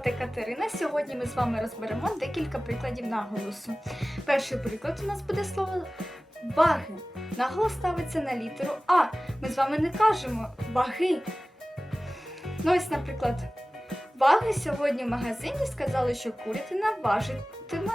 звати Катерина. Сьогодні ми з вами розберемо декілька прикладів наголосу. Перший приклад у нас буде слово ваги. Наголос ставиться на літеру А. Ми з вами не кажемо ваги. Ну ось, наприклад, ваги сьогодні в магазині сказали, що курятина важитиме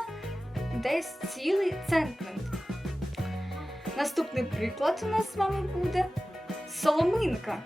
десь цілий центнер. Наступний приклад у нас з вами буде соломинка.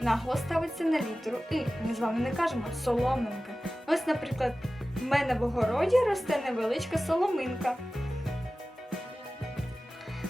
Наголос ставиться на літеру І. Ми з вами не кажемо соломинка. Ось, наприклад, в мене в огороді росте невеличка соломинка.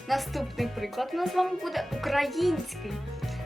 Наступний приклад у нас з вами буде український.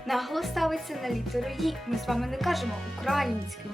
Наголос ставиться на літеру І. Ми з вами не кажемо український.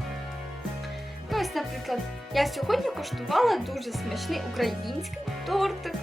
Ну, ось, наприклад, я сьогодні коштувала дуже смачний український тортик.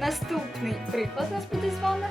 Наступний приклад у нас буде з вами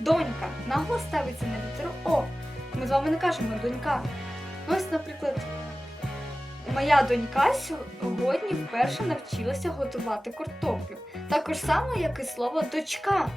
донька. Наголос ставиться на літеру О. Ми з вами не кажемо донька. Ну, Ось, наприклад, моя донька сьогодні вперше навчилася готувати картоплю. Також само, як і слово дочка.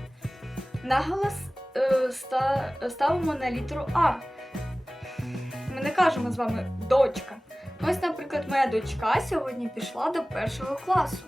Наголос е, ста- ставимо на літеру А. Ми не кажемо з вами дочка. Ось, наприклад, моя дочка сьогодні пішла до першого класу.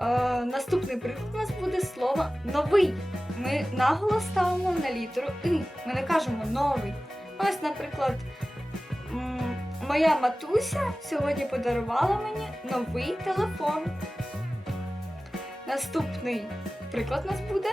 Е, наступний приклад у нас буде слово новий. Ми наголос ставимо на літеру И. Ми не кажемо новий. Ось, наприклад, моя матуся сьогодні подарувала мені новий телефон. Наступний приклад у нас буде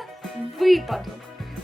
випадок.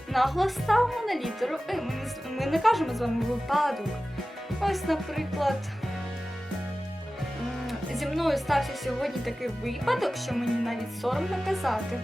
Наголос ставимо на літеру И. Ми не, ми не кажемо з вами випадок. Ось, наприклад, зі мною стався сьогодні такий випадок, що мені навіть соромно казати.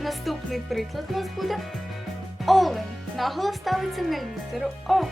Наступний приклад у нас буде олень. Наголос ставиться на літеру О.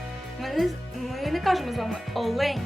Ми не, ми не кажемо з вами олень.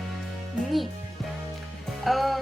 Ні. Е,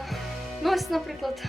ну ось, наприклад,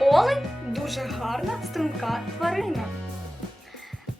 олень дуже гарна, струнка тварина.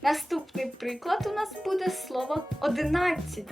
Наступний приклад у нас буде слово 11.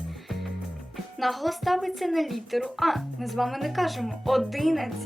Наголос ставиться на літеру А. Ми з вами не кажемо 11.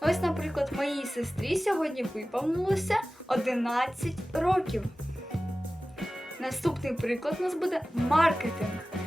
Ось, наприклад, моїй сестрі сьогодні виповнилося 11 років. Наступний приклад у нас буде маркетинг.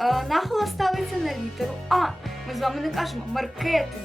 Е, наголос ставиться на літеру А. Ми з вами не кажемо маркетинг.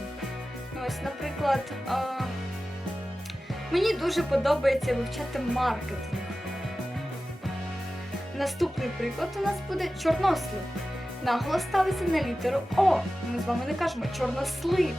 Ну, Ось, наприклад, е, мені дуже подобається вивчати маркетинг. Наступний приклад у нас буде чорнослив. Наголос ставиться на літеру О. Ми з вами не кажемо чорнослив.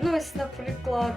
Ну, ось, наприклад,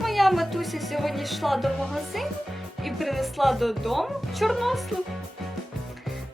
моя матуся сьогодні йшла до магазину і принесла додому чорнослив.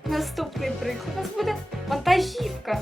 Наступний приклад у нас буде вантажівка.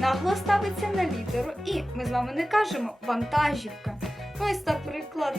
Нагло ставиться на літеру І. Ми з вами не кажемо вантажівка. Ось, наприклад,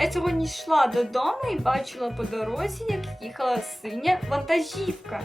я сьогодні йшла додому і бачила по дорозі, як їхала синя вантажівка.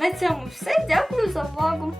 На цьому все. Дякую за увагу.